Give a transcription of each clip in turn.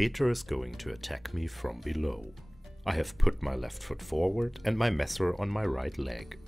Peter is going to attack me from below. I have put my left foot forward and my messer on my right leg.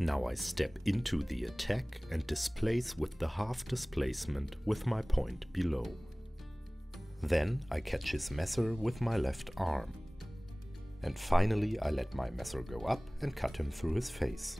Now I step into the attack and displace with the half displacement with my point below. Then I catch his messer with my left arm. And finally I let my messer go up and cut him through his face.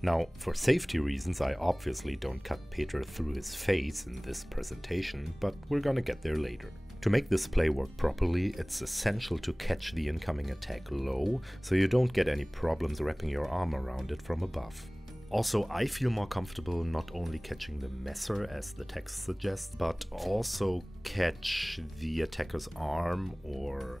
Now, for safety reasons, I obviously don't cut Peter through his face in this presentation, but we're gonna get there later. To make this play work properly, it's essential to catch the incoming attack low, so you don't get any problems wrapping your arm around it from above. Also, I feel more comfortable not only catching the messer as the text suggests, but also catch the attacker's arm or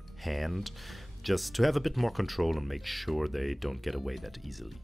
hand, just to have a bit more control and make sure they don't get away that easily.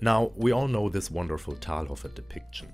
Now, we all know this wonderful Talhoffer depiction.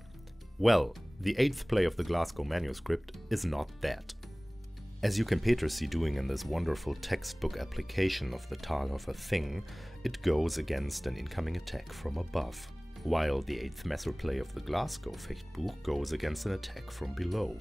Well, the eighth play of the Glasgow manuscript is not that. As you can Peter see doing in this wonderful textbook application of the Talhoffer thing, it goes against an incoming attack from above, while the eighth Messer play of the Glasgow Fechtbuch goes against an attack from below.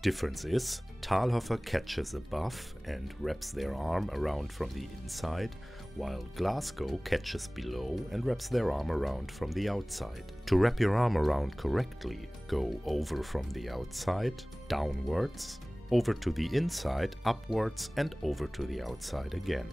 Difference is, Talhoffer catches above and wraps their arm around from the inside, while Glasgow catches below and wraps their arm around from the outside. To wrap your arm around correctly, go over from the outside, downwards, over to the inside, upwards and over to the outside again.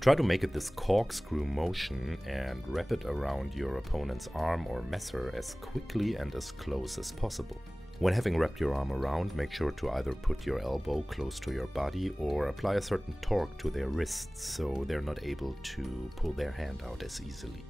Try to make it this corkscrew motion and wrap it around your opponent's arm or messer as quickly and as close as possible. When having wrapped your arm around, make sure to either put your elbow close to your body or apply a certain torque to their wrists so they're not able to pull their hand out as easily.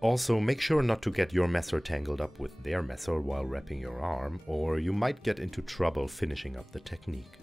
Also, make sure not to get your messer tangled up with their messer while wrapping your arm, or you might get into trouble finishing up the technique.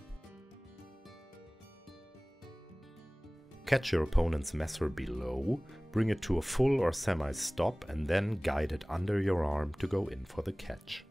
Catch your opponent's messer below, bring it to a full or semi-stop and then guide it under your arm to go in for the catch.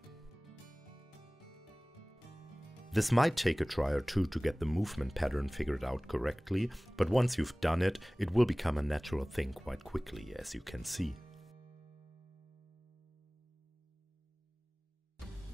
This might take a try or two to get the movement pattern figured out correctly, but once you've done it, it will become a natural thing quite quickly, as you can see.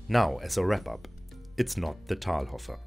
Now, as a wrap-up, it's not the Talhoffer.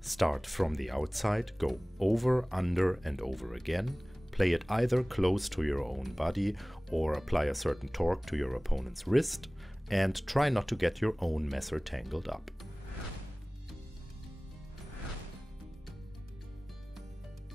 Start from the outside, go over, under and over again, play it either close to your own body or apply a certain torque to your opponent's wrist, and try not to get your own messer tangled up.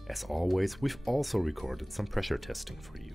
As always, we've also recorded some pressure testing for you.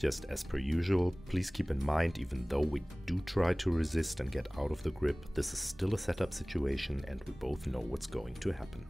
Just as per usual, please keep in mind even though we do try to resist and get out of the grip, this is still a setup situation and we both know what's going to happen.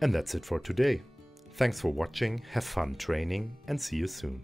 And that's it for today. Thanks for watching, have fun training and see you soon.